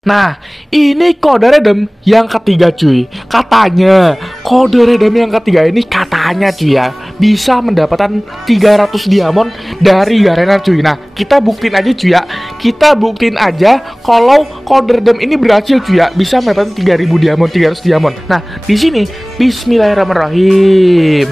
Nah, ini kode redem yang ketiga cuy. Katanya, kode redem yang ketiga ini katanya cuy ya Bisa mendapatkan 300 diamond dari Garena cuy. Nah, kita buktiin aja cuy ya. Kita buktiin aja kalau kode redem ini berhasil cuy ya. Bisa mendapatkan 3000 diamond, 300 diamond. Nah, di sini Bismillahirrahmanirrahim.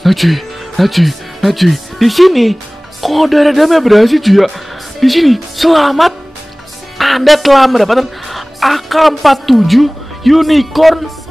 Nah cuy, nah cuy, nah cuy. Di sini kode redemnya berhasil cuy ya. Di sini, selamat anda telah mendapatkan AK-47 Unicorn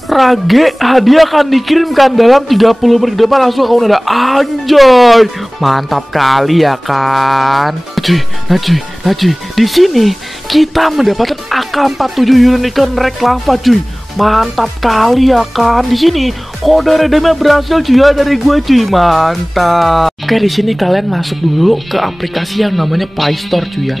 Rage hadiah akan dikirimkan dalam 30 menit ke depan langsung kamu ada anjay mantap kali ya kan cuy nah cuy di sini kita mendapatkan AK-47 Unicorn Reklava cuy Mantap kali ya kan. Di sini kode redemnya berhasil cuy ya dari gue cuy. Mantap. Oke, di sini kalian masuk dulu ke aplikasi yang namanya Play Store cuy ya.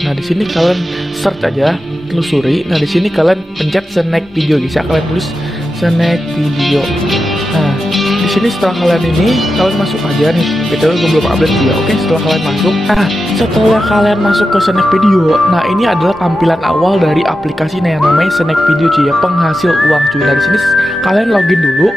Nah, di sini kalian search aja, telusuri. Nah, di sini kalian pencet snack video bisa kalian tulis snack video. Nah, di sini setelah kalian ini kalian masuk aja nih. Btw gue belum update dia. Oke setelah kalian masuk. Nah setelah kalian masuk ke snack video nah ini adalah tampilan awal dari aplikasi yang namanya snack video cuy ya. Penghasil uang cuy. Nah di sini kalian login dulu.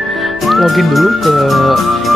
Login dulu ke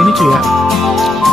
ini cuy ya.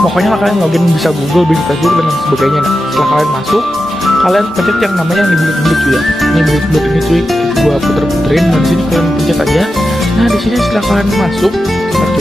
Pokoknya kalian login bisa Google bisa Facebook dan sebagainya. Nah setelah kalian masuk kalian pencet yang namanya yang di bulut-bulut cuy ya. Ini bulut-bulut ini cuy gua puter-puterin. Nah di sini kalian pencet aja nah di sini setelah kalian masuk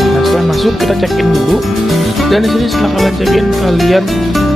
nah setelah masuk kita check in dulu. Dan di sini setelah kalian check in kalian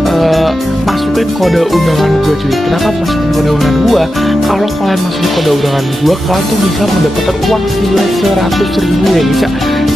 uh, masukin kode undangan gue cuy. Kenapa masukin kode undangan gue kalau kalian masukin kode undangan gue kalian tuh bisa mendapatkan uang senilai seratus ribu ya bisa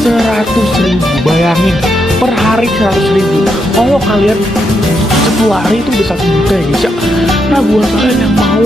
seratus ribu bayangin. Per hari seratus ribu. Kalau kalian 10 hari itu bisa satu juta ya guys ya. Nah buat kalian yang mau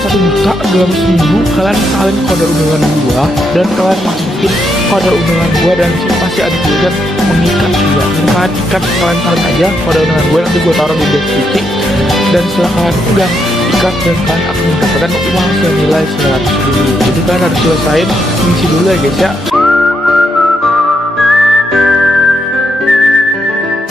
satu juta dalam seminggu kalian salin kode undangan gua dan kalian masukin kode undangan gua dan pasti ada juga mengikat juga kalian ikat kalian salin aja kode undangan gua nanti gua taruh di deskripsi. Dan setelah kalian pegang ikat dan kalian akan mendapatkan uang senilai 100 ribu. Jadi kalian harus selesaiin misi dulu ya guys ya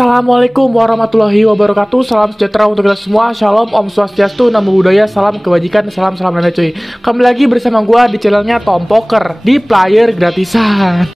Assalamualaikum warahmatullahi wabarakatuh. Salam sejahtera untuk kita semua. Shalom, Om Swastiastu, Namo Buddhaya Salam kebajikan, salam salam nenek cuy. Kembali lagi bersama gue di channelnya Tom Poker Di player gratisan.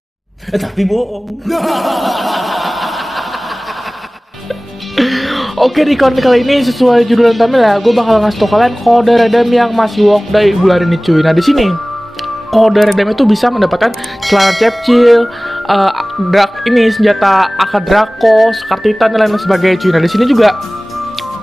Eh tapi bohong. Oke di konten kali ini sesuai judul dan thumbnail ya Gue bakal ngasih tau kalian kode redem yang masih work dari bulan ini cuy. Nah di sini kode redem itu bisa mendapatkan celana cepcil, uh, drak ini senjata AK Draco, Skartitan dan lain sebagainya cuy. Nah di sini juga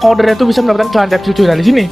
kode itu bisa mendapatkan celana cepcil cuy. Nah di sini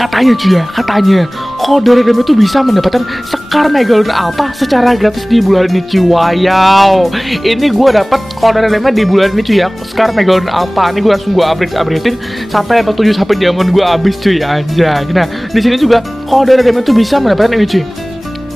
katanya cuy ya, katanya kode redem itu bisa mendapatkan Sekar Megalodon Alpha secara gratis di bulan ini cuy. Wow, ini gue dapat kode redemnya di bulan ini cuy ya, Sekar Megalodon Alpha. Ini gue langsung gue upgrade upgradein sampai level 7 sampai diamond gue habis cuy anjay. Nah di sini juga kode redem itu bisa mendapatkan ini cuy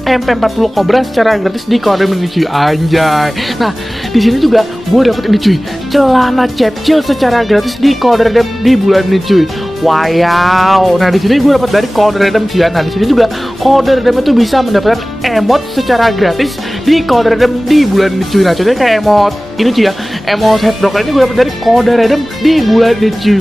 MP40 Cobra secara gratis di kode ini cuy anjay nah di sini juga gue dapet ini cuy celana cepcil secara gratis di redem di bulan ini cuy Wow, nah di sini gue dapat dari kode redem cuy. Nah di sini juga kode redem itu bisa mendapatkan emot secara gratis di kode redem di bulan ini cuy. Nah contohnya kayak emot ini cuy ya, emot head broker ini gue dapat dari kode redem di bulan ini cuy.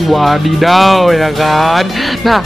Wadidaw ya kan. Nah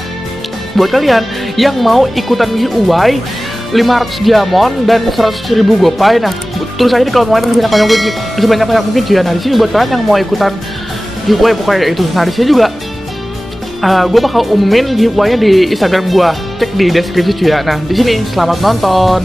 buat kalian yang mau ikutan giveaway 500 diamond dan 100 ribu gopay nah terus aja di kolom komentar sebanyak banyak mungkin sebanyak banyak mungkin ya nah di sini buat kalian yang mau ikutan giveaway pokoknya itu nah di sini juga uh, gue bakal umumin giveaway-nya di Instagram gue cek di deskripsi cuy ya. Nah di sini selamat nonton.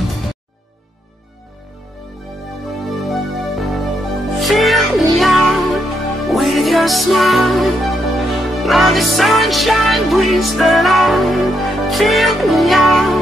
Now the sunshine brings the light. Fill me out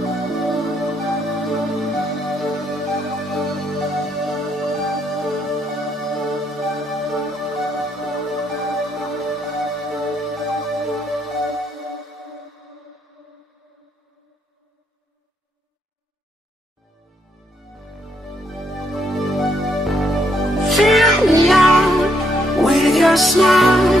with your smile.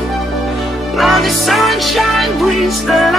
Now the sunshine brings the light.